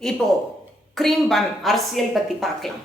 இப்போ க்ரீம் பன் அரசியல் பற்றி பார்க்கலாம்.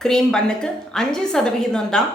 க்ரீம் பன்னுக்கு அஞ்சு சதவிகிதம் தான்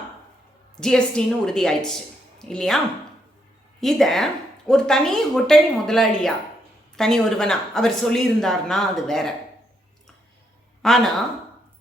ஜிஎஸ்டின்னு உறுதியாயிடுச்சு இல்லையா? இதை ஒரு தனி ஹோட்டல் முதலாளியா தனி ஒருவனா அவர் சொல்லியிருந்தார்னா அது வேற. ஆனால்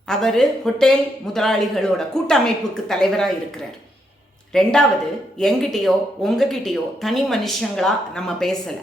அவர் ஹோட்டல் முதலாளிகளோட கூட்டமைப்புக்கு தலைவராக இருக்கிறார். ரெண்டாவது எங்கிட்டயோ உங்ககிட்டயோ தனி மனுஷங்களா நம்ம பேசலை.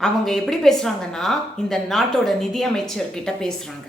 அவங்க எப்படி பேசுகிறாங்கன்னா இந்த நாட்டோட நிதியமைச்சர்கிட்ட பேசுகிறாங்க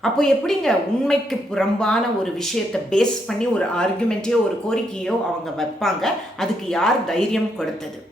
அப்போ எப்படிங்க உண்மைக்கு புறம்பான ஒரு விஷயத்தை பேஸ் பண்ணி ஒரு ஆர்குமெண்ட்டையோ ஒரு கோரிக்கையோ அவங்க வைப்பாங்க? அதுக்கு யார் தைரியம் கொடுத்தது?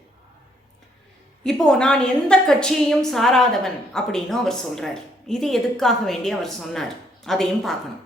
இப்போ நான் எந்த கட்சியையும் சாராதவன் அப்படின்னு அவர் சொல்கிறார் இது எதுக்காக வேண்டி அவர் சொன்னார்? அதையும் பார்க்கணும்.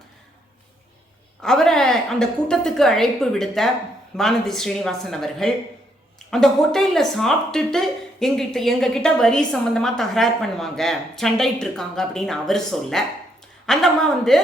அவரை அந்த கூட்டத்துக்கு அழைப்பு விடுத்த வானதி ஸ்ரீனிவாசன் அவர்கள் அந்த ஹோட்டலில் சாப்பிட்டுட்டு எங்கிட்ட எங்ககிட்ட வரி சம்மந்தமாக தகராறு பண்ணுவாங்க. சண்டையிட்டு இருக்காங்க அப்படின்னு அவர் சொல்ல. அந்த அம்மா வந்து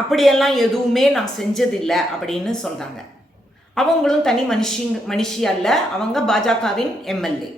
அப்படியெல்லாம் எதுவுமே நான் செஞ்சதில்லை அப்படின்னு சொல்கிறாங்க அவங்களும் தனி மனுஷி மனுஷி அல்ல அவங்க பாஜகவின் எம்எல்ஏ.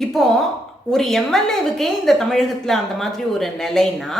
இப்போது ஒரு எம்எல்ஏவுக்கே இந்த தமிழகத்தில் அந்த மாதிரி ஒரு நிலைன்னா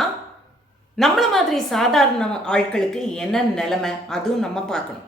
நம்மளை மாதிரி சாதாரண ஆட்களுக்கு என்ன நிலைமை? அதுவும் நம்ம பார்க்கணும்.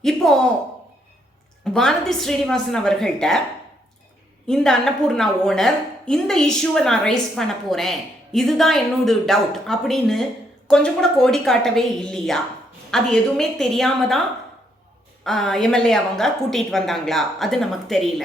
இப்போது வானதி ஸ்ரீனிவாசன் அவர்கள்ட்ட இந்த அன்னபூர்ணா ஓனர் இந்த இஷ்யூவை நான் ரைஸ் பண்ண போகிறேன் இதுதான் என்னோட டவுட் அப்படின்னு கொஞ்சம் கூட கோடி காட்டவே இல்லையா? அது எதுவுமே தெரியாம தான் எம்எல்ஏ அவங்க கூட்டிகிட்டு வந்தாங்களா? அது நமக்கு தெரியல.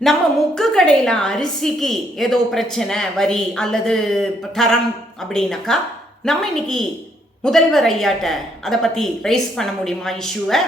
நம்ம முக்கு கடையில் அரிசிக்கு ஏதோ பிரச்சனை வரி அல்லது தரம் அப்படின்னாக்கா நம்ம இன்னைக்கு முதல்வர் ஐயாட்ட அதை பற்றி ரைஸ் பண்ண முடியுமா? இஷ்யூவை?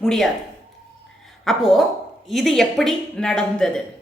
முடியாது. அப்போது இது எப்படி நடந்தது?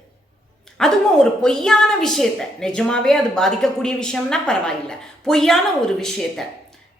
அதுவும் ஒரு பொய்யான விஷயத்த. நிஜமாவே அது பாதிக்கக்கூடிய விஷயம்னா பரவாயில்ல. பொய்யான ஒரு விஷயத்த.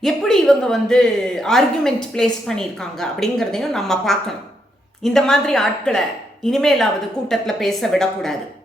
எப்படி இவங்க வந்து ஆர்கியூமெண்ட் பிளேஸ் பண்ணியிருக்காங்க அப்படிங்கிறதையும் நம்ம பார்க்கணும். இந்த மாதிரி ஆட்களை இனிமேலாவது கூட்டத்தில் பேச விடக்கூடாது.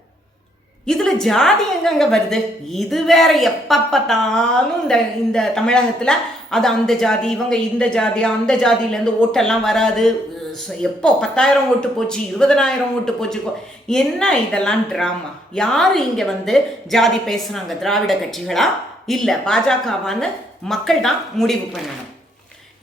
இதுல ஜாதி எங்கெங்க வருது? இது வேற எப்போ பார்த்தாலும் இந்த இந்த தமிழகத்துல அது அந்த ஜாதி இவங்க இந்த ஜாதி அந்த ஜாதியில இருந்து ஓட்டெல்லாம் வராது. எப்போ பத்தாயிரம் ஓட்டு போச்சு இருபதனாயிரம் ஓட்டு போச்சு என்ன இதெல்லாம் ட்ராமா யார் இங்க வந்து ஜாதி பேசுறாங்க? திராவிட கட்சிகளா? இல்ல பாஜகவான்னு மக்கள் தான் முடிவு பண்ணணும்.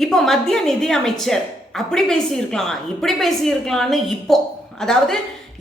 இப்போ மத்திய நிதி அமைச்சர் அப்படி பேசியிருக்கலாம் இப்படி பேசியிருக்கலாம்னு இப்போ அதாவது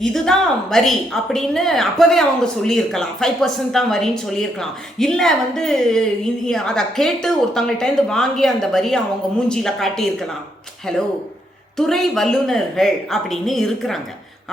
இதுதான் வரி அப்படின்னு அப்போவே அவங்க சொல்லியிருக்கலாம். ஃபைவ் பர்சன்ட் தான் வரின்னு சொல்லியிருக்கலாம். இல்லை வந்து அதை கேட்டு ஒருத்தவங்கள்ட்டேருந்து வாங்கி அந்த வரியை அவங்க மூஞ்சியில் காட்டியிருக்கலாம். ஹலோ துறை வல்லுநர்கள் அப்படின்னு இருக்கிறாங்க.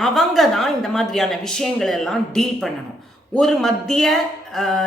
அவங்க தான் இந்த மாதிரியான விஷயங்கள் எல்லாம் டீல் பண்ணணும். ஒரு மத்திய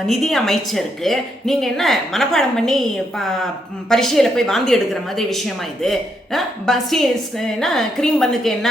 நிதி அமைச்சருக்கு நீங்கள் என்ன மனப்பாடம் பண்ணி ப பரீட்சையில் போய் வாந்தி எடுக்கிற மாதிரி விஷயமா இது? பஸ் என்ன க்ரீம் பண்ணுக்கு என்ன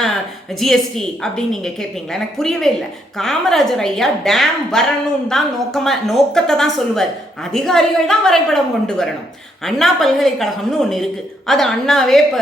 ஜிஎஸ்டி அப்படின்னு நீங்கள் கேட்பீங்களா எனக்கு புரியவே இல்லை. காமராஜர் ஐயா டேம் வரணும் தான் நோக்கமாக நோக்கத்தை தான் சொல்லுவார். அதிகாரிகள் தான் வரைபடம் கொண்டு வரணும். அண்ணா பல்கலைக்கழகம்னு ஒன்று இருக்குது அது அண்ணாவே இப்போ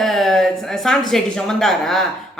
சாந்தி செட்டி சுமந்தாரா?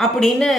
அப்படின்னு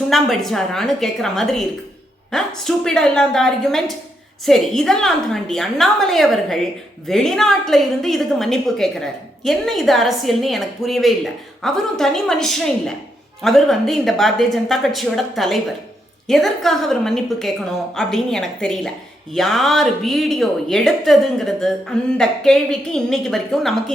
சுண்ணாம்படிச்சாரான்னு கேட்குற மாதிரி இருக்குது ஸ்டூப்பிடா இல்லை அந்த ஆர்குமெண்ட் சரி இதெல்லாம் தாண்டி அண்ணாமலை அவர்கள் வெளிநாட்டில் இருந்து இதுக்கு மன்னிப்பு கேட்குறாரு என்ன இது அரசியல்னு எனக்கு புரியவே இல்லை. அவரும் தனி மனுஷன் இல்லை. அவர் வந்து இந்த பாரதிய ஜனதா கட்சியோட தலைவர். எதற்காக அவர் மன்னிப்பு கேட்கணும் அப்படின்னு எனக்கு தெரியல. யார் வீடியோ எடுத்ததுங்கிறது அந்த கேள்விக்கு இன்னைக்கு வரைக்கும் நமக்கு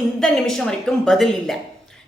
இந்த நிமிஷம் வரைக்கும் பதில் இல்லை.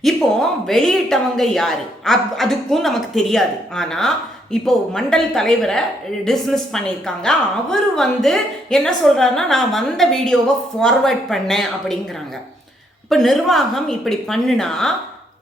இப்போ வெளியிட்டவங்க யாரு? அப்- அதுக்கும் நமக்கு தெரியாது. ஆனால் இப்போ மண்டல் தலைவரை டிஸ்மிஸ் பண்ணியிருக்காங்க. அவர் வந்து என்ன சொல்கிறாருன்னா நான் வந்த வீடியோவை ஃபார்வர்ட் பண்ணேன் அப்படிங்கிறாங்க. இப்போ நிர்வாகம் இப்படி பண்ணுனா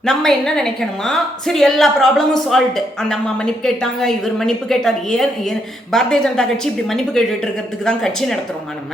நம்ம என்ன நினைக்கணுமா? சரி எல்லா ப்ராப்ளமும் சால்வ்டு அந்த அம்மா மன்னிப்பு கேட்டாங்க இவர் மன்னிப்பு கேட்டார். ஏன் ஏன்? பாரதிய ஜனதா கட்சி இப்படி மன்னிப்பு கேட்டுட்டு இருக்கிறதுக்கு தான் கட்சி நடத்துகிறோமா நம்ம?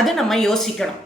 அது நம்ம யோசிக்கணும்.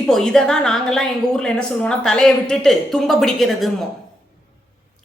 இப்போ இதை தான் நாங்கள்லாம் எங்கள் ஊரில் என்ன சொல்லுவோம்னா தலையை விட்டுட்டு தும்ப பிடிக்கிறதுமோ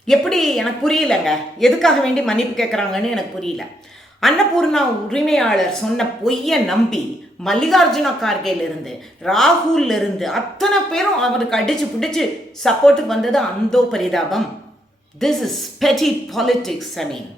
எப்படி எனக்கு புரியலங்க? எதுக்காக வேண்டி மன்னிப்பு கேட்குறாங்கன்னு எனக்கு புரியல. அன்னபூர்ணா உரிமையாளர் சொன்ன பொய்யை நம்பி மல்லிகார்ஜுன கார்கேலிருந்து இருந்து இருந்து அத்தனை பேரும் அவருக்கு அடிச்சு பிடிச்சு சப்போர்ட்டுக்கு வந்தது அந்தோ பரிதாபம். This is petty politics I mean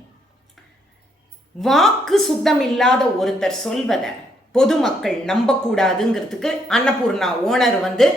வாக்கு சுத்தம் இல்லாத ஒருத்தர் சொல்வதை பொதுமக்கள் நம்பக்கூடாதுங்கிறதுக்கு அன்னபூர்ணா ஓனர் வந்து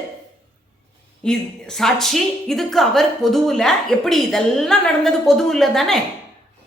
சாட்சி இதுக்கு அவர் பொதுவில் எப்படி இதெல்லாம் நடந்தது பொதுவில் தானே?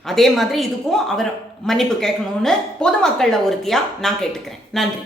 அதே மாதிரி இதுக்கும் அவர் மன்னிப்பு கேட்கணும்னு பொதுமக்களில் ஒருத்தியாக நான் கேட்டுக்கிறேன். நன்றி.